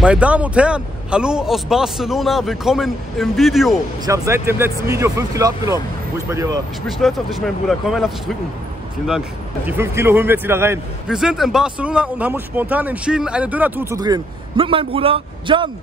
Meine Damen und Herren, hallo aus Barcelona, willkommen im Video. Ich habe seit dem letzten Video 5 Kilo abgenommen, wo ich bei dir war. Ich bin stolz auf dich, mein Bruder. Komm her, lass dich drücken. Vielen Dank. Die 5 Kilo holen wir jetzt wieder rein. Wir sind in Barcelona und haben uns spontan entschieden, eine Döner-Tour zu drehen. Mit meinem Bruder Jan.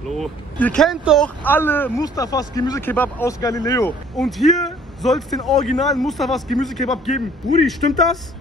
Hallo. Ihr kennt doch alle Mustafas Gemüsekebab aus Galileo. Und hier soll es den originalen Mustafas Gemüsekebab geben. Brudi, stimmt das?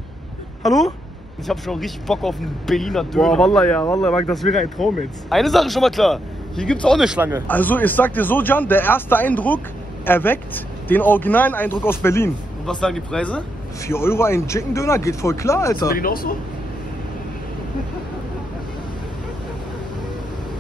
Hallo? Ich habe schon richtig Bock auf einen Berliner Döner. Boah, Wallah, ja, Wallah, das wäre ein Traum jetzt. Eine Sache schon mal klar. Hier gibt's auch eine Schlange. Also, ich sag dir so, Jan, der erste Eindruck erweckt den originalen Eindruck aus Berlin. Und was sagen die Preise? 4 Euro ein Chicken Döner geht voll klar, Alter. Berlin auch so?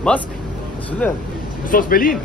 Mask? Was will er? Bist du aus Berlin?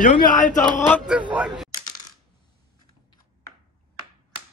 Junge, Alter, what the fuck?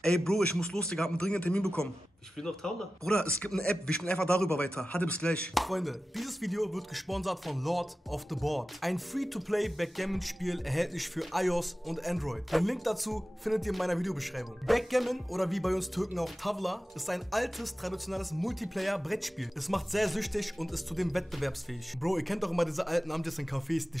Ey, Bro, ich muss los, Digga, hab einen dringenden Termin bekommen. Ich spiele noch Taula. Bruder, es gibt eine App, wir spielen einfach darüber weiter. Hatte bis gleich. Freunde, dieses Video wird gesponsert von Lord of the Board. Ein Free-to-Play Backgammon-Spiel erhältlich für iOS und Android. Den Link dazu findet ihr in meiner Videobeschreibung. Backgammon oder wie bei uns Türken auch Tavla ist ein altes, traditionelles Multiplayer-Brettspiel. Es macht sehr süchtig und ist zudem wettbewerbsfähig. Bro, ihr kennt doch immer diese alten Amtes in Cafés, die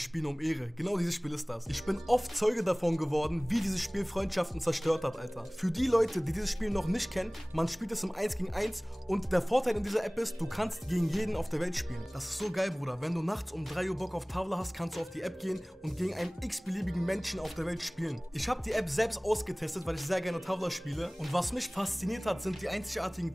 spielen um Ehre. Genau dieses Spiel ist das. Ich bin oft Zeuge davon geworden, wie dieses Spiel Freundschaften zerstört hat, Alter. Für die Leute, die dieses Spiel noch nicht kennen, man spielt es im 1 gegen 1 und der Vorteil in dieser App ist, du kannst gegen jeden auf der Welt spielen. Das ist so geil, Bruder. Wenn du nachts um 3 Uhr Bock auf Tavla hast, kannst du auf die App gehen und gegen einen x-beliebigen Menschen auf der Welt spielen. Ich habe die App selbst ausgetestet, weil ich sehr gerne Tavla spiele und was mich fasziniert hat, sind die einzigartigen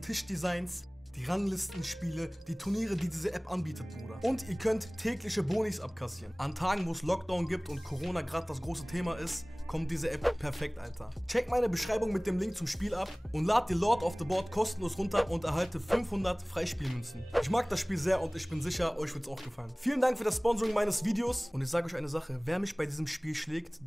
Tischdesigns, die Ranglistenspiele, die Turniere, die diese App anbietet, Bruder. Und ihr könnt tägliche Bonis abkassieren. An Tagen, wo es Lockdown gibt und Corona gerade das große Thema ist, kommt diese App perfekt, Alter. Check meine Beschreibung mit dem Link zum Spiel ab und lad dir Lord of the Board kostenlos runter und erhalte 500 Freispielmünzen. Ich mag das Spiel sehr und ich bin sicher, euch wird es auch gefallen. Vielen Dank für das Sponsoring meines Videos und ich sage euch eine Sache, wer mich bei diesem Spiel schlägt,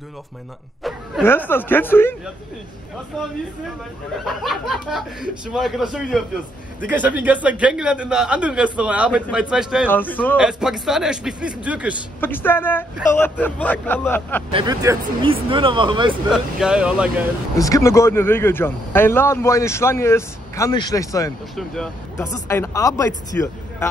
Döner auf meinen Nacken. Wer ist das? Kennst du ihn? Ja, natürlich. Was war wie Ich mag das schon Video fürs. Digga, ich hab ihn gestern kennengelernt in einem anderen Restaurant. Er arbeitet bei zwei Stellen. Ach so. Er ist Pakistaner, er spricht fließend Türkisch. Pakistaner! Ja, what the fuck, Wallah. Er wird jetzt einen miesen Döner machen, weißt du, ne? Geil, Wallah, geil. Es gibt eine goldene Regel, Jan. Ein Laden, wo eine Schlange ist, kann nicht schlecht sein. Das stimmt, ja. Das ist ein Arbeitstier. Er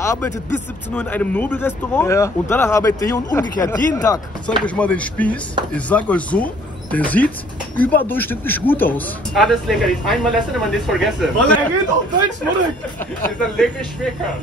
arbeitet bis 17 Uhr in einem Nobelrestaurant Ja. und danach arbeitet er hier und umgekehrt, jeden Tag. Ich zeig euch mal den Spieß. Ich sag euch so, der sieht überdurchschnittlich gut aus. Alles lecker ist. Einmal essen man das vergessen. Wallah, er geht auf Deutsch, Bruder. ist ein lecker Schmecker.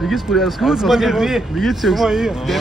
Wie geht's, Bruder? Alles gut? Wie geht's, Jungs?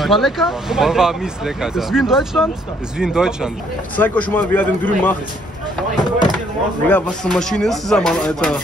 War lecker? War mies lecker, Ist Alter. wie in Deutschland? Ist wie in Deutschland. Ich zeig euch mal, wie er den drüben macht. Digga, was für eine Maschine ist dieser Mann, Alter?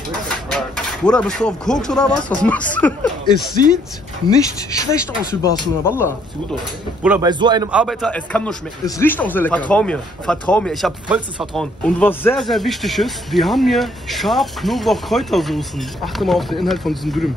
Bruder, bist du auf Koks oder was? Was machst du? Es sieht nicht schlecht aus für Barcelona, Wallah. Gut aus. Bruder, bei so einem Arbeiter, es kann nur schmecken. Es riecht auch sehr lecker. Vertrau mir, vertrau mir, ich habe vollstes Vertrauen. Und was sehr, sehr wichtig ist, die haben hier scharf Knoblauch Kräutersoßen. Achte mal auf den Inhalt von diesem Dürüm.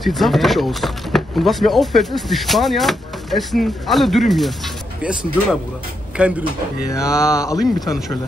Sieht saftig aus. Und was mir auffällt ist, die Spanier essen alle Dürüm hier. Wir essen Döner, Bruder. Kein Dürüm. Ja, alayım bir tane şöyle?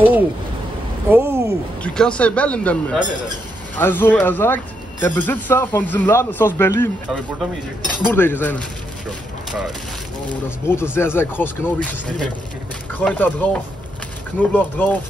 Oh. Oh. Dükkan Seybellinden mi? Also er sagt, der Besitzer von diesem Laden ist aus Berlin. Burada yiyecek? Hayır. Oh, das Brot ist sehr, sehr kross, genau wie ich es liebe. Kräuter drauf, Knoblauch drauf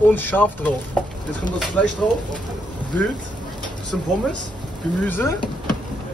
und scharf drauf. Jetzt kommt das Fleisch drauf, Wild, bisschen Pommes, Gemüse,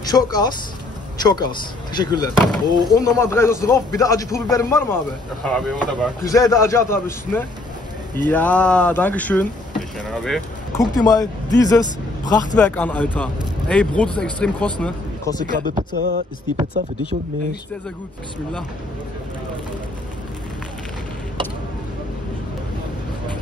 çok az. Teşekkürler. Oh, und nochmal drei Soßen drauf. Bir de acı pul biberin var mı abi? Abi o da. Güzel de acı at abi üstüne. Ja, danke schön. Geçen abi. Guck dir mal dieses Prachtwerk an, Alter. Ey, Brot ist extrem kross, ne? Koste Krabbe Pizza ist die Pizza für dich und mich. Riecht sehr, sehr gut. Bismillah.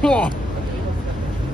Boah.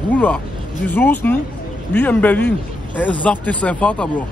Bruder, die Soßen wie in Berlin. Er ist saftig sein Vater, Bro.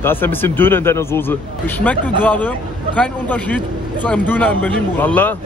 Da ist ein bisschen Döner in deiner Soße. Ich schmecke gerade keinen Unterschied zu einem Döner in Berlin, Bruder. Wallah.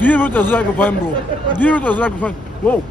Dir wird er sehr gefallen, Bro. Dir wird er sehr gefallen. Wow.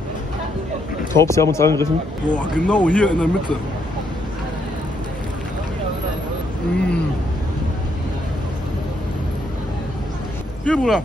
Taub, sie haben uns angegriffen. Boah, genau hier in der Mitte. Mm. Hier, Bruder.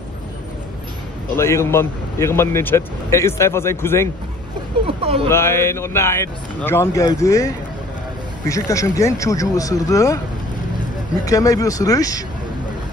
Allah Ehrenmann, Ehrenmann in den Chat. Er ist einfach sein Cousin. Oh nein, oh nein. Can geldi. Beşiktaş'ın genç çocuğu ısırdı. Mükemmel bir ısırış.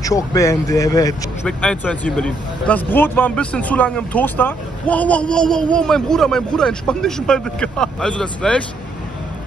Çok beğendi evet. Schmeckt 1 zu 1 hier in Berlin. Das Brot war ein bisschen zu lange im Toaster. Wow, wow, wow, wow, wow, mein Bruder, mein Bruder, entspann dich mal, Digga. Also das Fleisch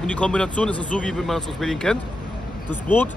und die Kombination ist es so, wie man es aus Berlin kennt. Das Brot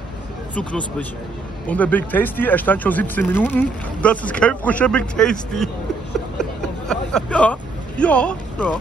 zu knusprig. Und der Big Tasty, er stand schon 17 Minuten. Das ist kein frischer Big Tasty. ja, ja, ja.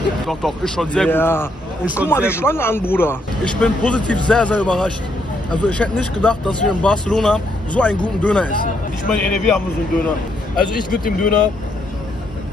Doch, doch, ist schon sehr gut. Ja, und guck mal die. Schlange an, Bruder. Ich bin positiv sehr, sehr überrascht. Also ich hätte nicht gedacht, dass wir in Barcelona so einen guten Döner essen. Ich meine, NRW haben wir so einen Döner. Also ich würde dem Döner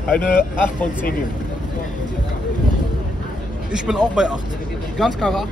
eine 8 von 10 geben. Ich bin auch bei 8. Ganz klar 8.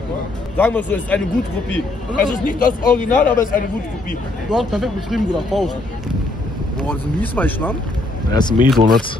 Sagen wir es so, es ist eine gute Kopie. Also es ist nicht das Original, aber es ist eine gute Kopie. Du hast perfekt beschrieben, Bruder. Faust. Boah, das sind Miesweichland. Ja, ist ein Mini-Donuts.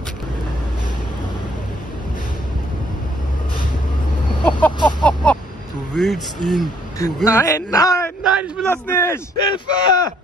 Du willst ihn. Du willst Nein, nein, nein, ich will das nicht! Hilfe!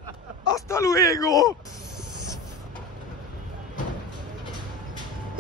Hasta luego!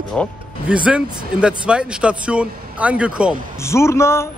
Ja. Wir sind in der zweiten Station angekommen. Surna,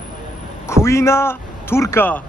Kuina, Turka.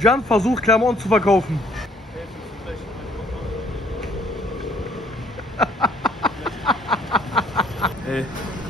Jan versucht Klamotten zu verkaufen.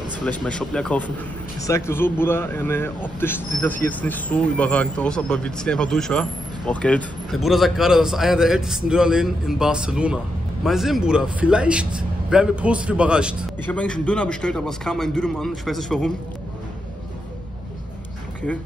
Du vielleicht meinen Shop leer kaufen? Ich sagte so, Bruder, eine, optisch sieht das jetzt nicht so überragend aus, aber wir ziehen einfach durch, ja? Ich brauch Geld. Der Bruder sagt gerade, das ist einer der ältesten Dönerläden in Barcelona. Mal sehen, Bruder, vielleicht werden wir positiv überrascht. Ich habe eigentlich einen Döner bestellt, aber es kam ein Dürüm an, ich weiß nicht warum. Okay.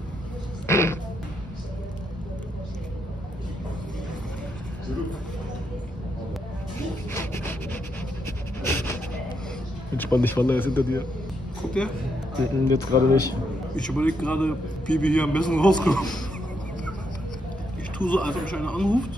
Entspann dich, Waller ist hinter dir. Guckt? Mhm, Jetzt gerade nicht. Ich überlege gerade, wie wir hier am besten rauskommen. Ich tue so, als ob mich einer anruft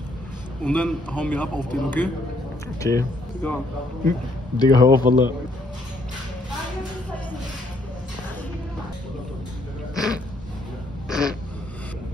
und dann hauen wir ab auf den, okay? Okay. Ja. Digga, hör auf, Waller.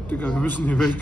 Digga, wir müssen hier weg.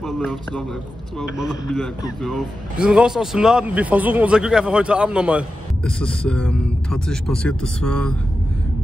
Wallah, auf zusammen, Wallah, wieder, guck mir auf. Wir sind raus aus dem Laden, wir versuchen unser Glück einfach heute Abend nochmal. Es ist ähm, tatsächlich passiert, das war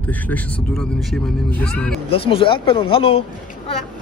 der schlechteste Döner, den ich je in meinem Leben gegessen habe. Lass mal so Erdbeeren und hallo.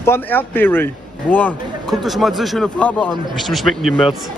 Dann Erdbeere. Boah, guckt euch mal diese schöne Farbe an. Bestimmt schmecken die im März.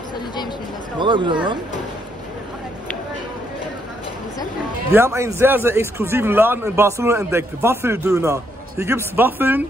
Wir haben einen sehr, sehr exklusiven Laden in Barcelona entdeckt. Waffeldöner. Hier gibt es Waffeln,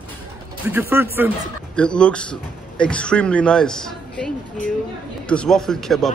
die gefüllt sind. It looks extremely nice. Thank you. Das Waffelkebab.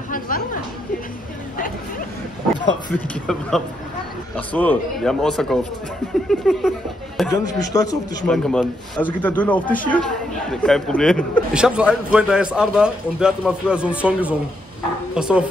Hadwalla. Ach so, wir haben ausverkauft. Jan, ich bin stolz auf dich, Mann. Danke, Mann. Also geht der Döner auf dich hier? Nee, kein Problem. Ich habe so einen alten Freund, der heißt Arda und der hat immer früher so einen Song gesungen. Pass auf.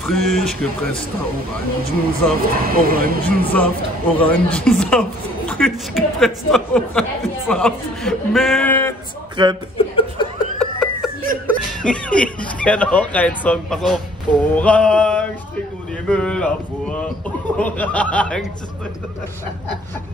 Frisch gepresster Orangensaft, Orangensaft, Orangensaft, frisch gepresster Orangensaft mit Crepe. Ich kenne auch einen Song, pass auf. Orange, trink du die Müllabfuhr. Orange.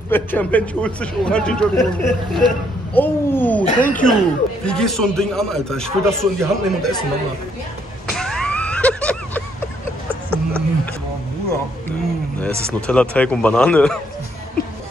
Welcher Mensch holt sich Orangenjogginghose? Oh, thank you. Wie gehst du so ein Ding an, Alter? Ich will das so in die Hand nehmen und essen, Mama. Na, es ist Nutella-Teig und Banane.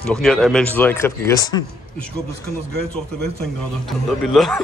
Noch nie hat ein Mensch so einen Crepe gegessen. Ich glaube, das kann das Geilste auf der Welt sein gerade. Nabila.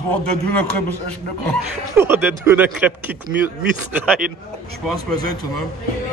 Boah, der Dönercrepe ist echt lecker. Oh, der Döner-Crepe kickt mir mies rein. Spaß beiseite, ne?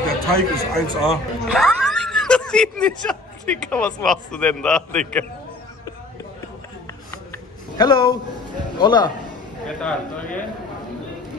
Der Teig ist 1A. Das sieht nicht aus, Digga. Was machst du denn da, Digga? Hello. Hola.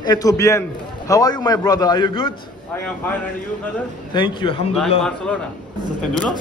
Eto bien. How are you, my brother? Are you good? I am fine and you, brother? Thank you, Alhamdulillah. Barcelona. Ist das dein Döner?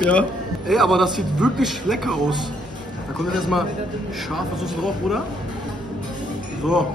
Ja. Ey, aber das sieht wirklich lecker aus. Da kommt jetzt erstmal scharfe Soße drauf, Bruder. So.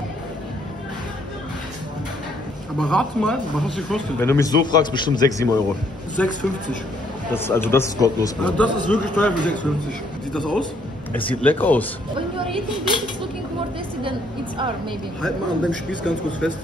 Aber rate mal, was das hier kostet. Wenn du mich so fragst, bestimmt 6, 7 Euro. 6,50. Das, also das ist gottlos. Ja, das ist wirklich teuer für 6,50. Sieht das aus? Es sieht lecker aus. When you're eating this, it's looking more tasty than it's are, maybe. Halt mal an deinem Spieß ganz kurz fest.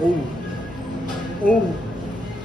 Oh. Oh.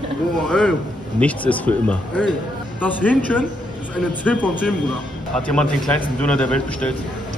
Boah, ey. Nichts ist für immer. Ey. Das Hähnchen ist eine 10 von 10, Bruder. Hat jemand den kleinsten Döner der Welt bestellt?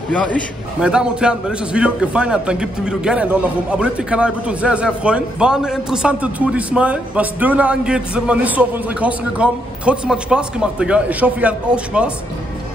Ja, ich. Meine Damen und Herren, wenn euch das Video gefallen hat, dann gebt dem Video gerne einen Daumen nach oben. Abonniert den Kanal, würde uns sehr, sehr freuen. War eine interessante Tour diesmal. Was Döner angeht, sind wir nicht so auf unsere Kosten gekommen. Trotzdem hat Spaß gemacht, Digga. Ich hoffe, ihr hattet auch Spaß.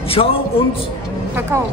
Ciao und Kakao.